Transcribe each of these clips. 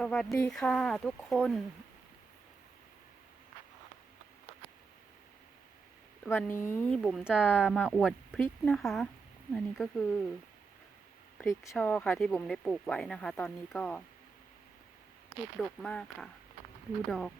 สวัสดีค่ะทุกคน วันนี้บุ๋มจะมาอวดพริกนะคะ อันนี้ก็คือ พริกช่อค่ะ ที่บุ๋มได้ปลูกไว้นะคะ ตอนนี้ก็ลูกดกมากค่ะ ดูดอก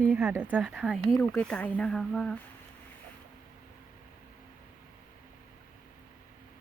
นี่ค่ะ เดี๋ยวจะถ่ายให้ดูไกลๆนะคะว่า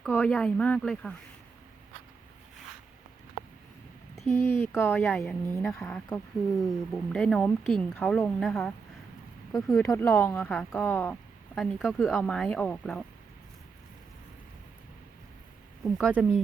กอใหญ่มากเลยค่ะ ที่กอใหญ่อย่างนี้นะคะ ก็คือบุ๋มได้โน้มกิ่งเขาลงนะคะ ก็คือทดลองอะค่ะ ก็อันนี้ก็คือเอาไม้ออกแล้ว บุ๋มก็จะมี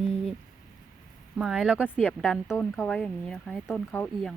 ไม้แล้วก็เสียบดันต้นเข้าไว้อย่างนี้นะคะ ให้ต้นเขาเอียง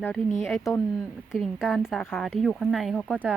แล้วทีนี้ไอ้ต้นกิ่งก้านสาขาที่อยู่ข้างในเขาก็จะ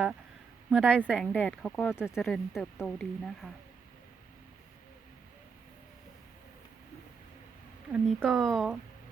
เมื่อได้แสงแดดเขาก็จะเจริญเติบโตดีนะคะ อันนี้ก็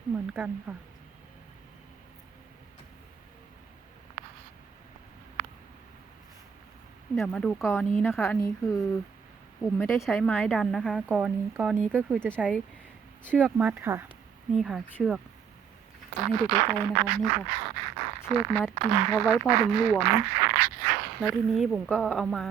เหมือนกันค่ะ เดี๋ยวมาดูกอนี้นะคะ อันนี้คืออุ่มไม่ได้ใช้ไม้ดันนะคะ กอนี้กอนี้ก็คือจะใช้เชือกมัดค่ะ นี่ค่ะ เชือกจะให้ดูใกล้ๆนะคะ นี่ค่ะ เชือกมัดกิ่งเขาไว้พอถึงหลวมๆแล้วทีนี้บุ๋มก็เอาไม้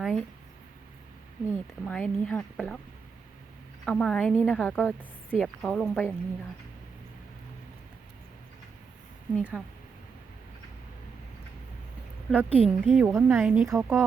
นี่แต่ไม้อันนี้หักไปแล้ว เอาไม้นี้นะคะ ก็เสียบเขาลงไปอย่างนี้ค่ะ นี่ค่ะ แล้วกิ่งที่อยู่ข้างในนี้เขาก็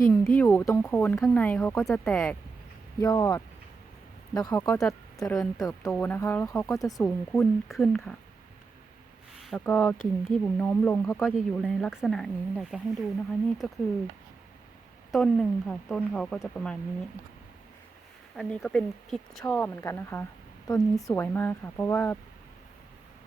กิ่งที่อยู่ตรงโคนข้างในเขาก็จะแตกยอด แล้วเขาก็จะเจริญเติบโตนะคะ แล้วเขาก็จะสูงขึ้นขึ้นค่ะ แล้วก็กิ่งที่บุ๋มโน้มลงเขาก็จะอยู่ในลักษณะนี้เดี๋ยวจะให้ดูนะคะ นี่ก็คือ ต้นหนึ่งค่ะ ต้นเขาก็จะประมาณนี้ อันนี้ก็เป็นพริกช่อเหมือนกันนะคะ ต้นนี้สวยมากค่ะ เพราะว่า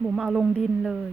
บุ๋มเอาลงดินเลย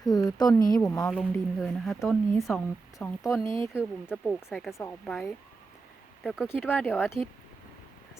คือต้นนี้บุ๋มเอาลงดินเลยนะคะ ต้นนี้สองสองต้นนี้คือบุ๋มจะปลูกใส่กระสอบไว้เดี๋ยวก็คิดว่าเดี๋ยวอาทิตย์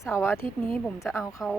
เสาร์อาทิตย์นี้บุ๋มจะเอาเขา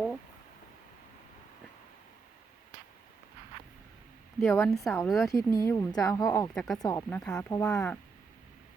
เดี๋ยววันเสาร์หรืออาทิตย์นี้บุ๋มจะเอาเขาออกจากกระสอบนะคะ เพราะว่า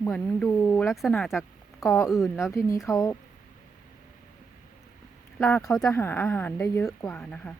เหมือนดูลักษณะจากกออื่นแล้วทีนี้เขารากเขาจะหาอาหารได้เยอะกว่านะคะ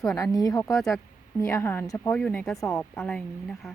ส่วนอันนี้เขาก็จะมีอาหารเฉพาะอยู่ในกระสอบอะไรอย่างนี้นะคะ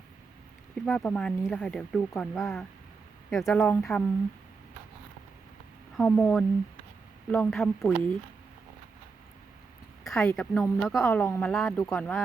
คิดว่าประมาณนี้แหละค่ะ เดี๋ยวดูก่อนว่า เดี๋ยวจะลองทำฮอร์โมน ลองทำปุ๋ย ไข่กับนมแล้วก็เอาลองมาราดดูก่อนว่า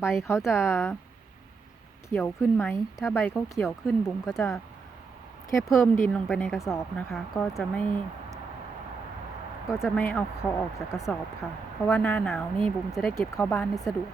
ใบเขาจะเขียวขึ้นไหม ถ้าใบเขาเขียวขึ้นบุ๋มก็จะแค่เพิ่มดินลงไปในกระสอบนะคะ ก็จะไม่ ก็จะไม่เอาเขาออกจากกระสอบค่ะ เพราะว่าหน้าหนาวนี่บุ๋มจะได้เก็บเข้าบ้านได้สะดวก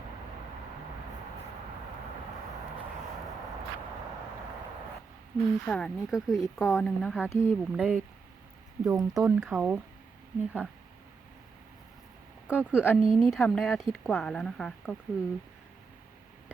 นี่ค่ะ นี่ก็คืออีกกอหนึ่งนะคะ ที่บุ๋มได้โยงต้นเขานี่ค่ะ ก็คืออันนี้นี่ทำได้อาทิตย์กว่าแล้วนะคะ ก็คือ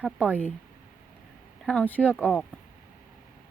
ถ้าปล่อย ถ้าเอาเชือกออก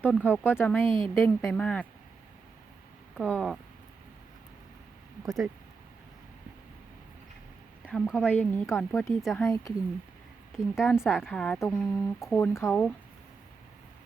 ต้นเขาก็จะไม่เด้งไปมาก ก็ก็จะทำเข้าไว้อย่างนี้ก่อนเพื่อที่จะให้กิ่งกิ่งก้านสาขาตรงโคนเขา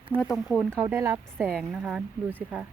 เมื่อตรงโคนเขาได้รับแสงนะคะ ดูสิคะ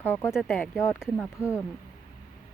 เขาก็จะแตกยอดขึ้นมาเพิ่ม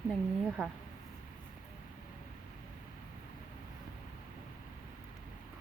อย่างนี้ค่ะ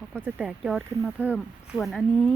เขาก็จะแตกยอดขึ้นมาเพิ่ม ส่วนอันนี้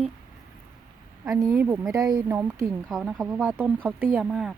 อันนี้บุ๋มไม่ได้โน้มกิ่งเขานะคะ เพราะว่าต้นเขาเตี้ยมาก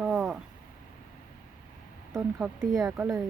ก็ ต้นเขาเตี้ยก็เลย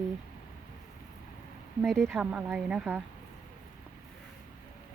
ไม่ได้ทำอะไรนะคะ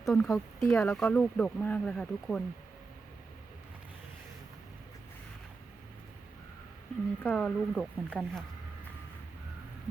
ต้นเขาเตี้ยแล้วก็ลูกดกมากเลยค่ะทุกคน อันนี้ก็ลูกดกเหมือนกันค่ะ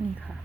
นี่ค่ะ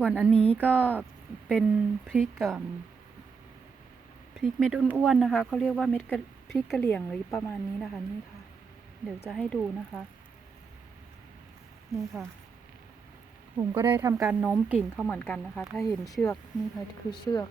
ส่วนอันนี้ก็เป็นพริกพริกเม็ดอ้วนๆนะคะเขาเรียกว่าเม็ดพริกกระเหรี่ยงหรือประมาณนี้นะคะนี่ค่ะ เดี๋ยวจะให้ดูนะคะ นี่ค่ะผมก็ได้ทำการโน้มกิ่งเข้าเหมือนกันนะคะ ถ้าเห็นเชือกนี่ค่ะคือเชือก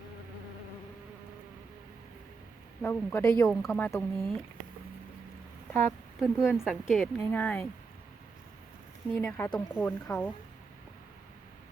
แล้วผมก็ได้โยงเข้ามาตรงนี้ ถ้าเพื่อนๆสังเกตง่าย ๆ นี่นะคะ ตรงโคนเขา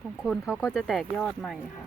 รงโคนเขาก็จะแตกยอดใหม่ค่ะ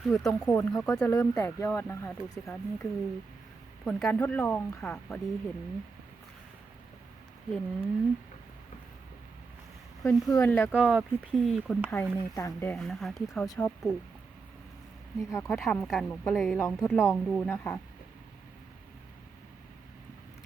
คือตรงโคนเขาก็จะเริ่มแตกยอดนะคะ ดูสิคะนี่คือผลการทดลองค่ะ พอดีเห็น เห็น เพื่อนๆแล้วก็พี่ๆคนไทยในต่างแดนนะคะ ที่เขาชอบปลูกนี่ค่ะเขาทำกันผมก็เลยลองทดลองดูนะคะ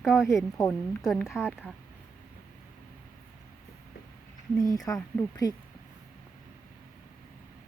ก็เห็นผลเกินคาดค่ะ นี่ค่ะ ดูพริก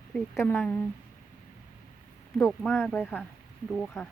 พริกกำลัง ดกมากเลยค่ะ ดูค่ะ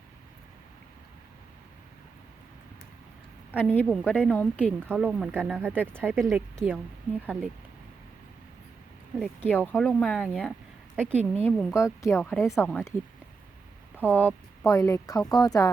อันนี้บุ๋มก็ได้โน้มกิ่งเขาลงเหมือนกันนะคะ แต่ใช้เป็นเหล็กเกี่ยว นี่ค่ะเหล็ก เหล็กเกี่ยวเขาลงมาอย่างเงี้ย ไอ้กิ่งนี้บุ๋มก็เกี่ยวเขาได้สองอาทิตย์ พอปล่อยเหล็กเขาก็จะ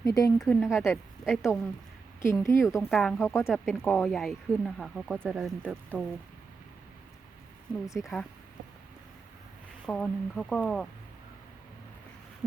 ไม่เด้งขึ้นนะคะ แต่ไอ้ตรง กิ่งที่อยู่ตรงกลางเขาก็จะเป็นกอใหญ่ขึ้นนะคะเขาก็จะเริญเติบโต ดูสิคะกอหนึ่งเขาก็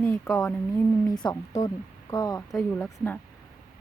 นี่กอหนึ่งนี่มันมีสองต้น ก็จะอยู่ลักษณะ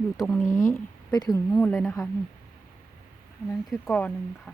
อยู่ตรงนี้ไปถึงนู่นเลยนะคะนี่อันนั้นคือกอหนึ่งค่ะ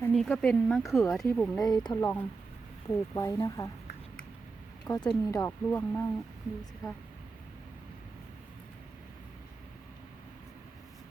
อันนี้ก็เป็นมะเขือที่บุ๋มได้ทดลองปลูกไว้นะคะ ก็จะมีดอกร่วงมั่งดูสิคะ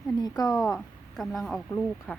อันนี้ก็กำลังออกลูกค่ะ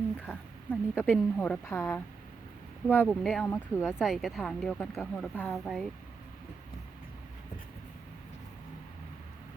นี่ค่ะ อันนี้ก็เป็นโหระพา เพราะว่าบุ๋มได้เอามะเขือใส่กระถางเดียวกันกับโหระพาไว้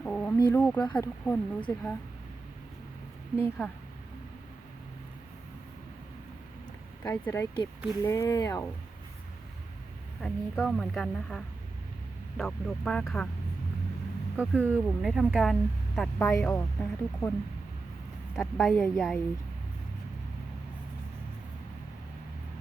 โอ้มีลูกแล้วค่ะทุกคนดูสิคะ นี่ค่ะ ใกล้จะได้เก็บกินแล้ว อันนี้ก็เหมือนกันนะคะ ดอกดกมากค่ะ ก็คือบุ๋มได้ทำการ ตัดใบออกนะคะทุกคน ตัดใบใหญ่ ๆ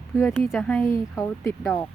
เพื่อที่จะให้เขาติดดอก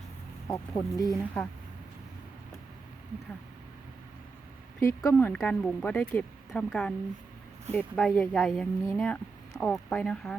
ออกผลดีนะคะนี่ค่ะพริกก็เหมือนกันบุ๋มก็ได้เก็บทำการเด็ดใบใหญ่ ๆ อย่างนี้เนี่ยออกไปนะคะ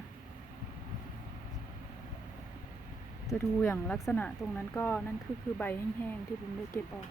จะดูอย่างลักษณะตรงนั้นก็นั่นคือคือใบแห้งๆที่บุ๋มได้เก็บออก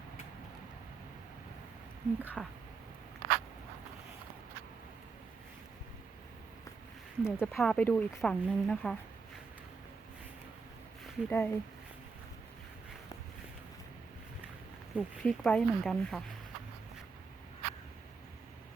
นี่ค่ะ เดี๋ยวจะพาไปดูอีกฝั่งหนึ่งนะคะ ที่ได้ปลูกพริกไว้เหมือนกันค่ะ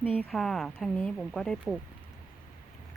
นี่ค่ะ ทางนี้ผมก็ได้ปลูก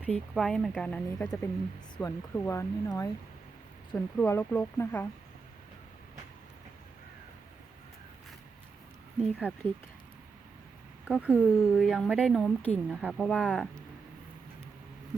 พริกไว้เหมือนกันอันนี้ก็จะเป็นสวนครัวน้อยๆสวนครัวรกๆนะคะ นี่ค่ะพริก ก็คือยังไม่ได้โน้มกิ่งนะคะ เพราะว่า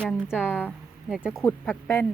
ยังจะอยากจะขุดผักแป้น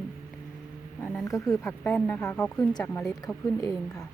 อันนั้นก็คือผักแป้นนะคะ เขาขึ้นจากเมล็ดเขาขึ้นเองค่ะ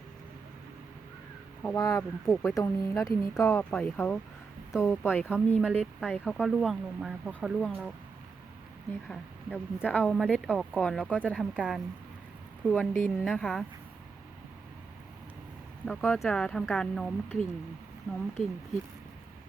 เพราะว่าผมปลูกไว้ตรงนี้ แล้วทีนี้ก็ปล่อยเขาโตปล่อยเขามีเมล็ดไปเขาก็ร่วงลงมาพอเขาร่วงแล้วนี่ค่ะ เดี๋ยวผมจะเอาเมล็ดออกก่อนแล้วก็จะทำการพรวนดินนะคะ แล้วก็จะทำการโน้มกิ่งโน้มกิ่งพริก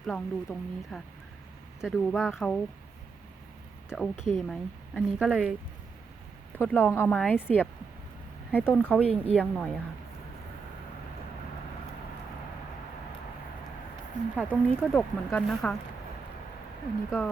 ลองดูตรงนี้ค่ะ จะดูว่าเขา จะโอเคไหม อันนี้ก็เลยทดลองเอาไม้เสียบให้ต้นเขาเอียงๆหน่อยอะค่ะค่ะ ตรงนี้ก็ดกเหมือนกันนะคะ อันนี้ก็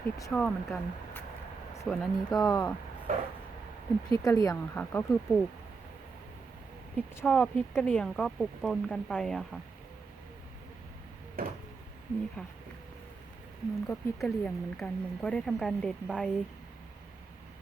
พริกช่อเหมือนกัน ส่วนอันนี้ก็เป็นพริกกะเหรี่ยงค่ะ ก็คือปลูกพริกช่อพริกกะเหรี่ยงก็ปลูกปนกันไปอะค่ะ นี่ค่ะ นู้นก็พริกกะเหรี่ยงเหมือนกันผมก็ได้ทำการเด็ดใบ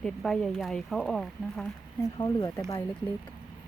เด็ดใบใหญ่ ๆเขาออกนะคะ ให้เขาเหลือแต่ใบเล็ก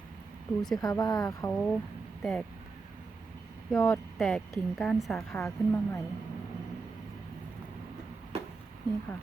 ๆ ดูสิคะว่าเขาแตกยอดแตกกิ่งก้านสาขาขึ้นมาใหม่ นี่ค่ะ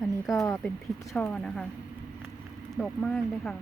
อันนี้ก็เป็นพริกช่อนะคะดกมากเลยค่ะ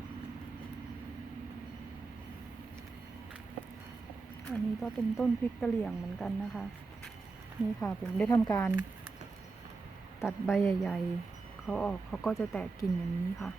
อันนี้ก็เป็นต้นพริกกะเหรี่ยงเหมือนกันนะคะ นี่ค่ะผมได้ทำการ ตัดใบใหญ่ ๆเขาออกเขาก็จะแตกกิ่งอย่างนี้ค่ะ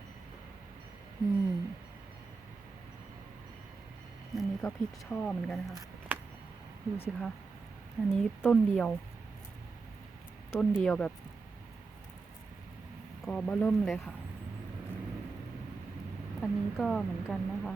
นี่อันนี้ก็พริกช่อเหมือนกันค่ะ ดูสิคะ อันนี้ต้นเดียว ต้นเดียวแบบกอบเริ่มเลยค่ะ อันนี้ก็เหมือนกันนะคะ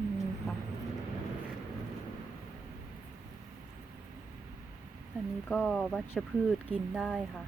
นี่ค่ะ อัน อันนี้ก็วัชพืชกินได้ค่ะ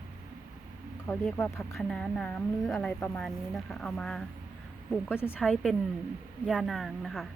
เขาเรียกว่าผักคะน้าน้ำหรืออะไรประมาณนี้นะคะ เอามาบุ๋มก็จะใช้เป็นยานางนะคะ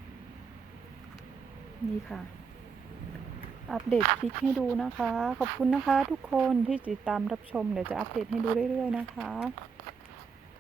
นี่ค่ะ อัปเดตคลิปให้ดูนะคะ ขอบคุณนะคะ ทุกคนที่ติดตามรับชม เดี๋ยวจะอัปเดตให้ดูเรื่อยๆนะคะ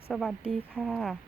สวัสดีค่ะ